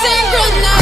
synchronize.